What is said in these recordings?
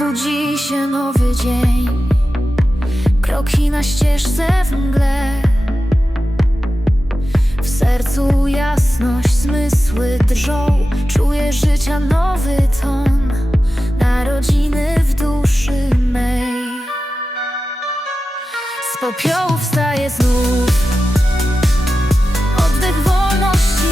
Budzi się nowy dzień. Kroki na ścieżce w mgle. W sercu jasność, zmysły drżą. Czuję życia nowy ton. Narodziny w duszy mej. Z popiołów wstaje znów.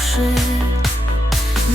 duszy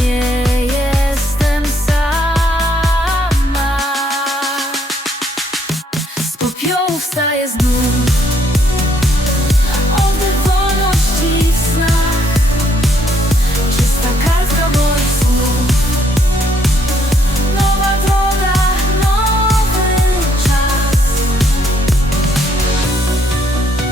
nie jestem sama. Z popiołu wstaje znów.